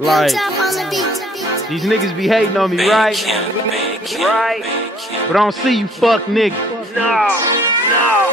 Like, these niggas be hating on me, right? Right? But I don't see you fuck niggas. No, no.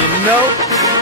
You know?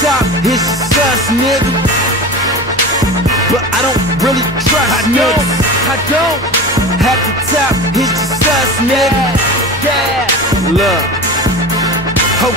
Top, it's sus, nigga. But I don't really trust I niggas. don't, I don't. At the top, it's just us, nigga. Yeah. Look.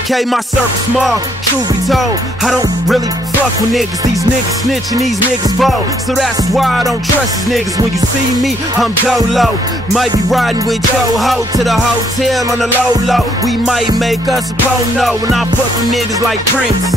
Okay, my circle small, truth be told, I don't really fuck with niggas. These niggas snitch and these niggas fold. So that's why I don't trust these niggas. When you see me, I'm dolo. Might be riding with Joe Ho to the hotel on the low low. We might make us a no when I fuck with niggas like Prince,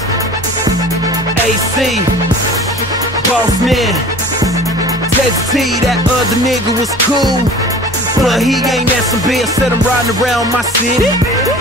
AC, Boss Man, Ted T. That other nigga was cool. But he ain't that some said I'm riding around my city.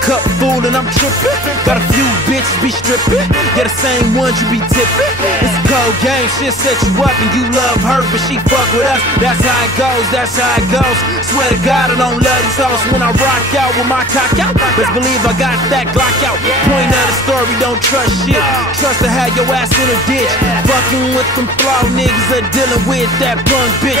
Cup full and I'm tripping. Got a few bitches be stripping. Yeah, the same ones you be tipping. It's a cold game, shit set you up and you love her, but she fuck with us. That's how it goes, that's how it goes. Swear to God, I don't love these hoes when I rock out with my cock out. Best believe I got that Glock out. Point of the story, don't trust shit. Trust to have your ass in a ditch. Fucking with them flaw niggas that dealing with that punk bitch.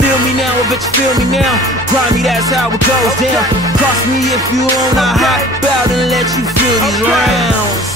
Feel me now, bitch, feel me now. Grimy, that's how it goes down. Cross me if you wanna hop out and let you feel these rounds.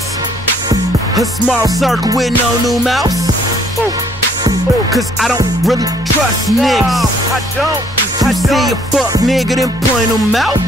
A small circle with no new mouse. Cause I don't really trust niggas. I don't. I You see a fuck nigga, then point him out.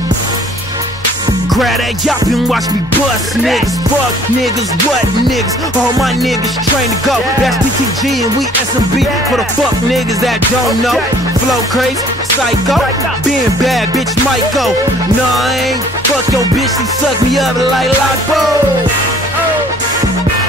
Grab that yop and watch me bust niggas. Fuck niggas, what niggas? All my niggas trained to go. That's TTG and we SMB for the fuck niggas that don't know. Flow crazy, psycho. Being bad, bitch might go. No, I ain't fuck your bitch, she suck me up like Lockbo.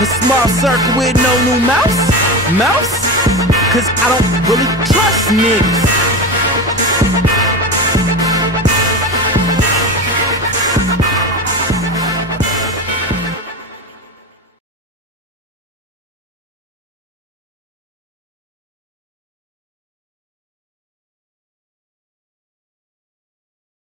A small circle with no new mouse. Mouse? Cause I don't really trust niggas.